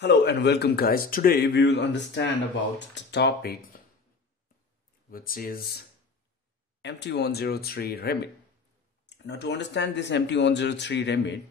Hello and welcome guys. Today we will understand about the topic which is MT103 remit. Now to understand this MT103 remit,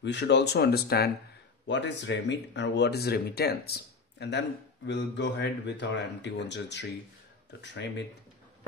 we should also understand what is remit and what is remittance. And then we'll go ahead with our MT103 the remit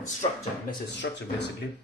structure, message structure basically.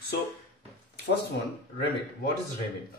So first one, remit. What is remit?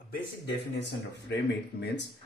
A basic definition of remit means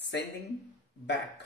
sending back.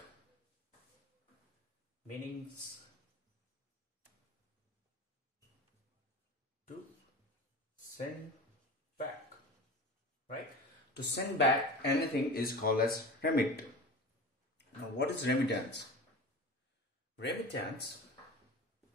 Meanings. To send back right? To send back anything is called as remit now what is remittance? Remittance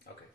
okay.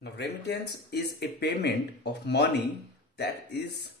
Now remittance is a payment of money that is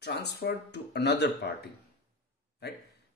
transferred to another party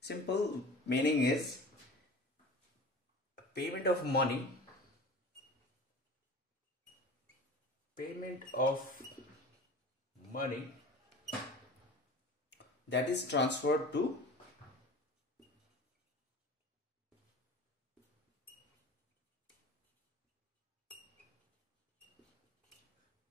Simple meaning is payment of money payment of money that is transferred to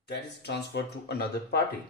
that is transferred to another party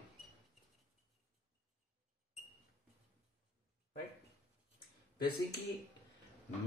basically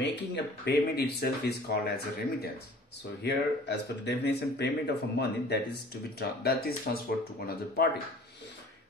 making a payment itself is called as a remittance. So here as per the definition payment of a money that is to be that is transferred to another party.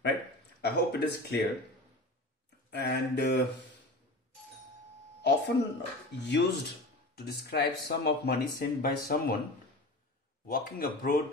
Right? I hope it is clear. And uh, often used to describe sum of money sent by someone walking abroad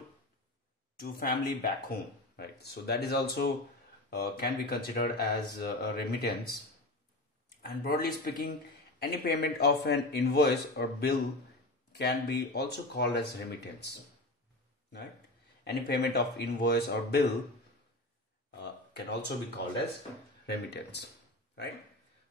to family back home. Right? So that is also uh, can be considered as a, a remittance and broadly speaking any payment of an invoice or bill can be also called as remittance right? Any payment of invoice or bill uh, can also be called as remittance right?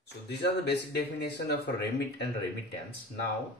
So these are the basic definition of a remit and remittance. Now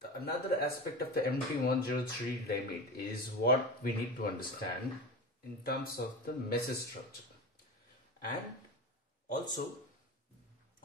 the, another aspect of the mt103 remit is what we need to understand in terms of the message structure. And also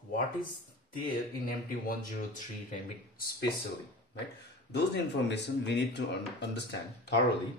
what is there in MT103 remit specially, right? Those information we need to un understand thoroughly.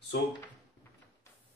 So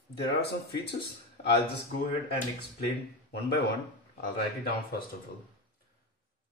there are some features. I'll just go ahead and explain one by one. I'll write it down first of all.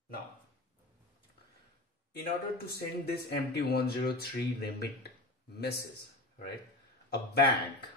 Now, in order to send this MT103 remit message, right, a bank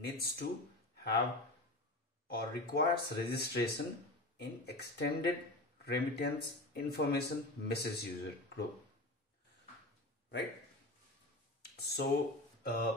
needs to have or requires registration in extended remittance information message user group right? So uh,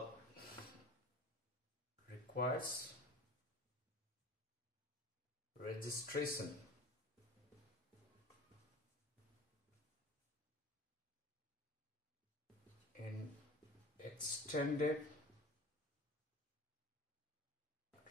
requires registration. In extended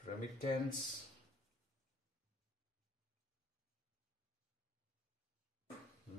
remittance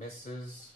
Mrs.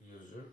User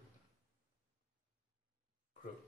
group.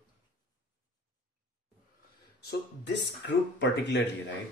So this group particularly, right?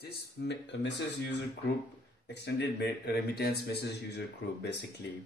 This Mrs. Uh, user group, extended remittance Mrs. User group basically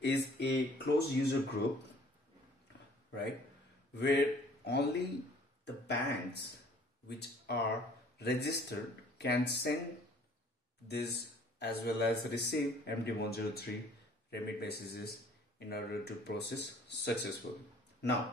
is a closed user group, right? Where only the banks which are registered can send this as well as receive MT103 remit messages in order to process successfully. Now,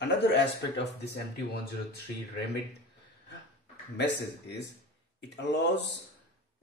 another aspect of this MT103 remit message is it allows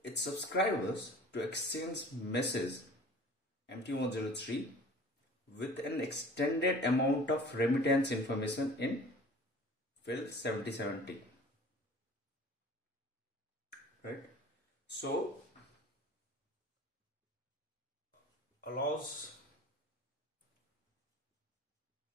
its subscribers to exchange message MT103 with an extended amount of remittance information in field 77T right? So allows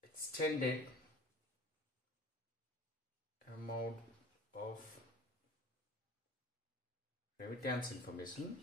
extended amount of remittance information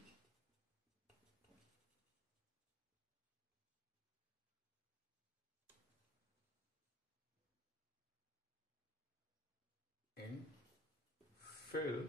field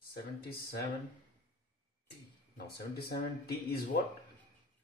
77 T. Now 77 T is what?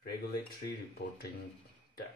Regulatory reporting tag.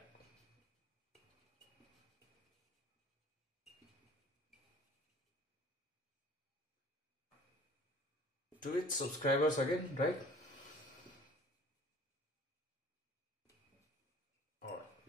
To its subscribers again, right?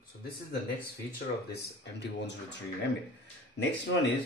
So this is the next feature of this MT103 remit. Next one is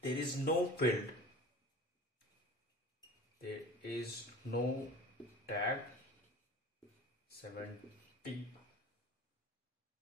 there is no field there is no tag 70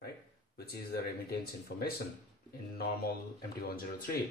right which is the remittance information in normal MT103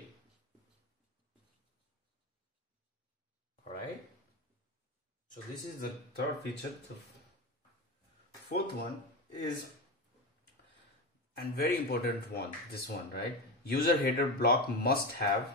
alright. So this is the third feature. The fourth one is and very important one this one right? User header block must have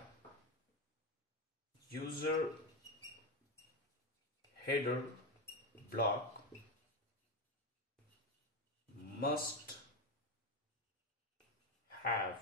user header block must have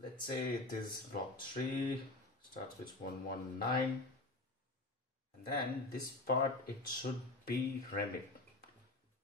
let's say it is block 3 starts with 119 and then this part it should be remit.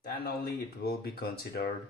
Then only it will be considered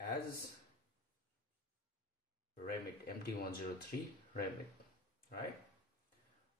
as remit mt103 remit right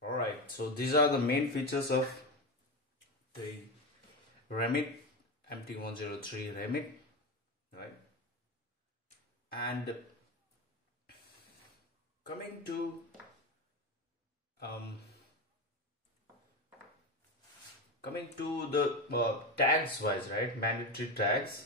all right so these are the main features of the remit mt103 remit right? And coming to um, coming to the uh, tags wise right? Mandatory tags.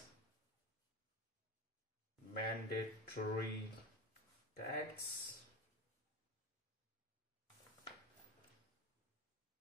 Mandatory tags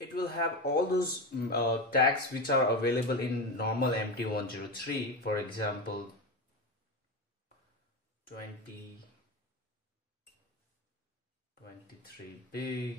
it will have all those mm, uh, tags which are available in normal MT103 for example 20 23B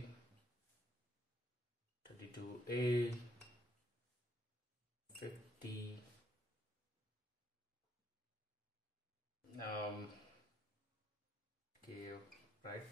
32A 50 um okay right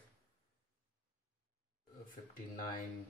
uh, 59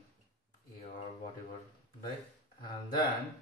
or whatever right? And then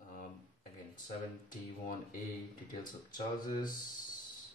um, again 71a details of charges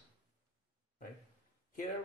right? Here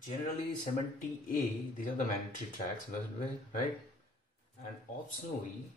generally 70a these are the mandatory tracks right? And optionally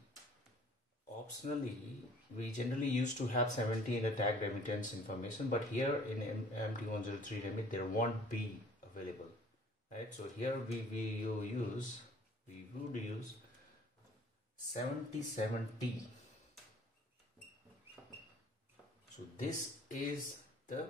optionally we generally used to have 70 in the tag remittance information but here in mt103 remit there won't be available right? So here we, we use we would use 77T so this is the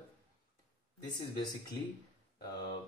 this is basically uh,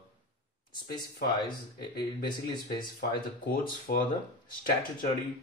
specifies it basically specifies the codes for the statutory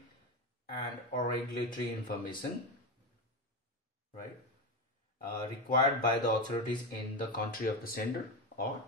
and or regulatory information right? Uh, required by the authorities in the country of the sender or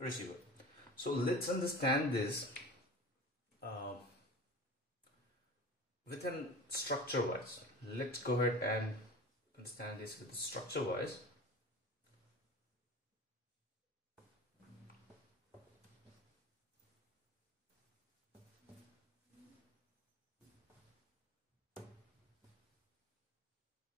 receiver. So let's understand this uh, within structure wise let's go ahead and understand this with structure wise.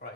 Right.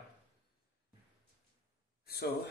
So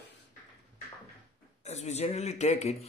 as we generally take it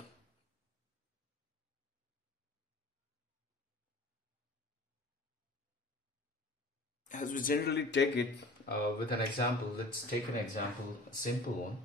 as we generally take it uh, with an example. Let's take an example a simple one.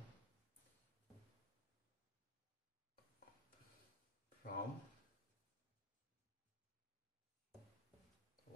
From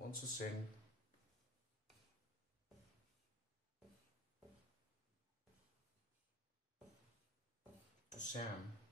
wants to send to Sam.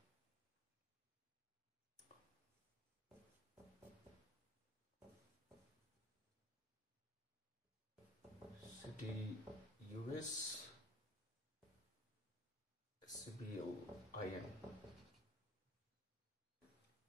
CBLIN.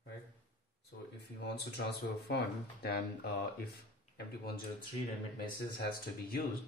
Right? So if he wants to transfer a fund, then uh, if MT103 remit message has to be used,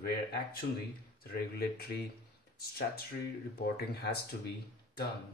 where actually the regulatory statutory reporting has to be done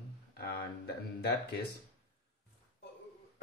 and in that case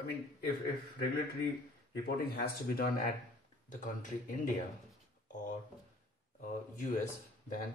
i mean if, if regulatory reporting has to be done at the country india or uh, us then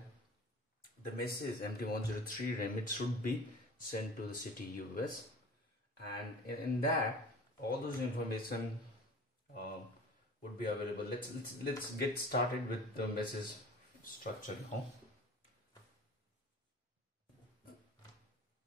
the message mt103 remit should be sent to the Citi us and in, in that all those information uh, would be available. Let's, let's let's get started with the message structure now.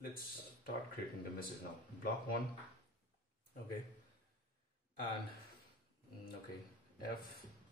Let's start creating the message now. Block one. Okay. And okay, okay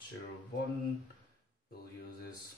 f01 will use this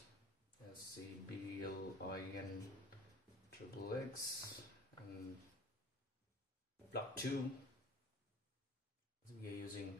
scblin triple x and block 2 we are using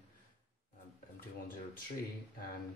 um, mt103 and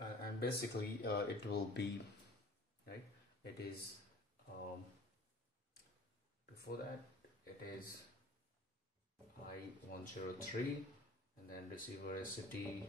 uh, and basically uh, it will be right? It is um, before that it is i103 and then receiver Citi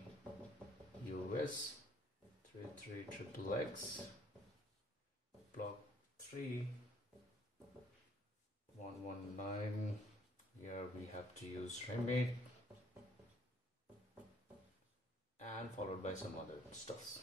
us 33 triple x block 3 119 here we have to use remit and followed by some other stuff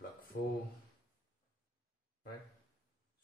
block 4 right?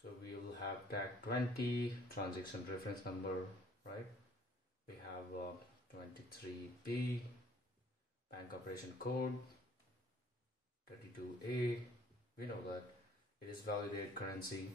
So we will have tag 20 transaction reference number right? We have uh, 23b bank operation code 32a we know that it is validated currency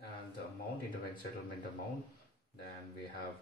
and the amount interbank settlement amount. Then we have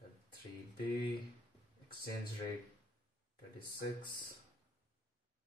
the 3b exchange rate 36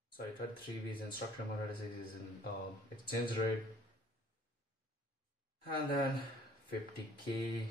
sorry 33b is instruction number 36 is in uh, exchange rate. And then 50k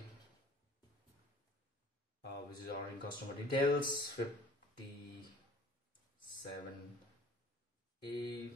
uh, which is our in customer details 57a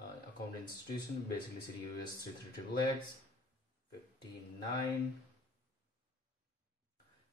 uh, account institution basically Citi us 33 x 59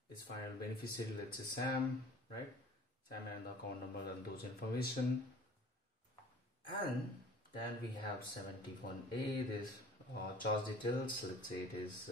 is final beneficiary let's say sam right? Sam and the account number and those information. And then we have 71a this uh, charge details let's say it is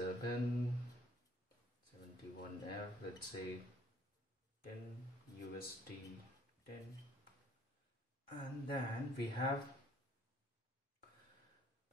7 71f let's say 10 usd 10 and then we have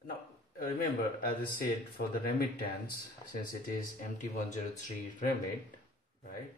now remember as I said for the remittance since it is MT103 remit right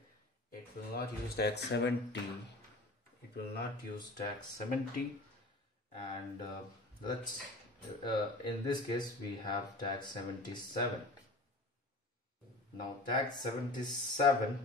it will not use tags 70 it will not use tags 70 and uh, let's uh, in this case we have tags 77 now tags 77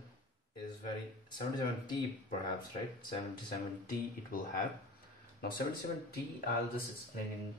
is very 77t perhaps right? 77t it will have. Now 77t I'll just explain in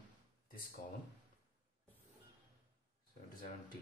this column. 77t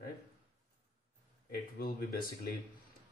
right? It will be basically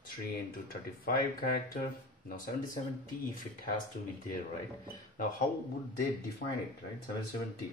3 into 35 character. Now 77t if it has to be there right? Now how would they define it right? 77t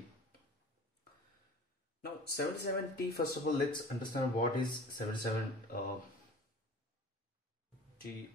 now 77t first of all let's understand what is 77 uh,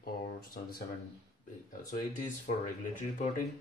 or 77 uh, so it is for regulatory reporting.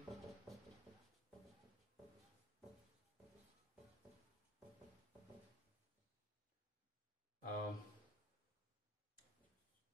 Um,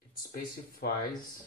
it specifies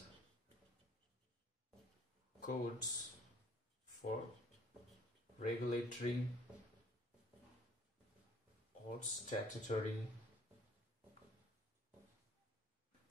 codes for regulatory or statutory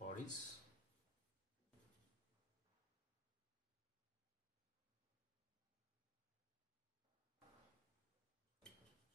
bodies.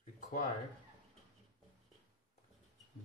Required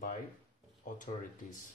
by authorities.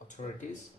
Authorities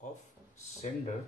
of sender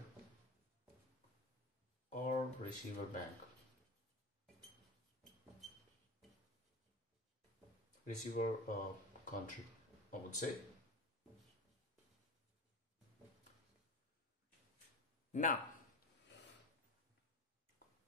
or receiver bank receiver uh, country I would say. Now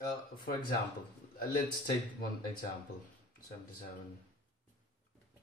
uh, for example uh, let's take one example 77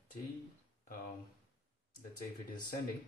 t um, let's say if it is sending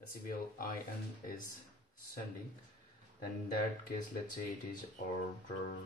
the CBL IN is sending then in that case let's say it is order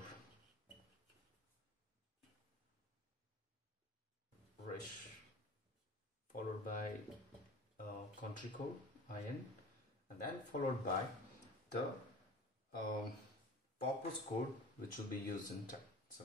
followed by uh, country code IN and then followed by the um, purpose code which will be used in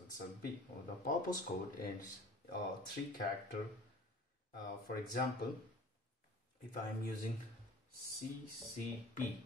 cell B. Or the purpose code is uh, three character. Uh, for example if I am using CCP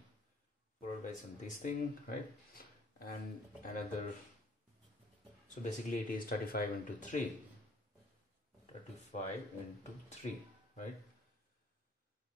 followed by some this thing right? And another so basically it is 35 into 3 35 into 3 right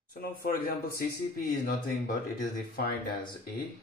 so now for example CCP is nothing but it is defined as a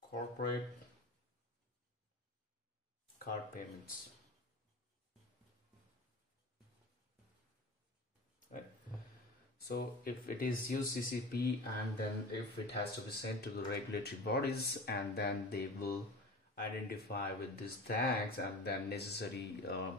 corporate card payments right. so if it is use CCP and then if it has to be sent to the regulatory bodies and then they will identify with these tags and then necessary uh,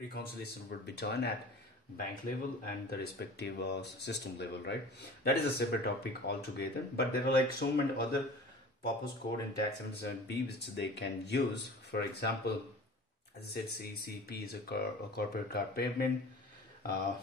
reconciliation would be done at bank level and the respective uh, system level right? That is a separate topic altogether but there are like so many other purpose code in tags 77b which they can use. For example as I said CCP is a, a corporate card payment. Uh,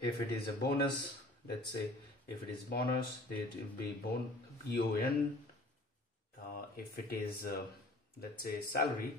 if it is a bonus let's say if it is bonus it will be bon bon uh, if it is uh, let's say salary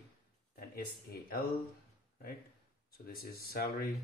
then sal right? So this is salary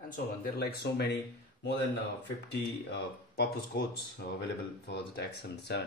and so on. There are like so many more than uh, 50 uh, purpose codes available for the tags 77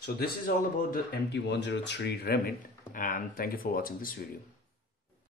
so this is all about the mt103 remit and thank you for watching this video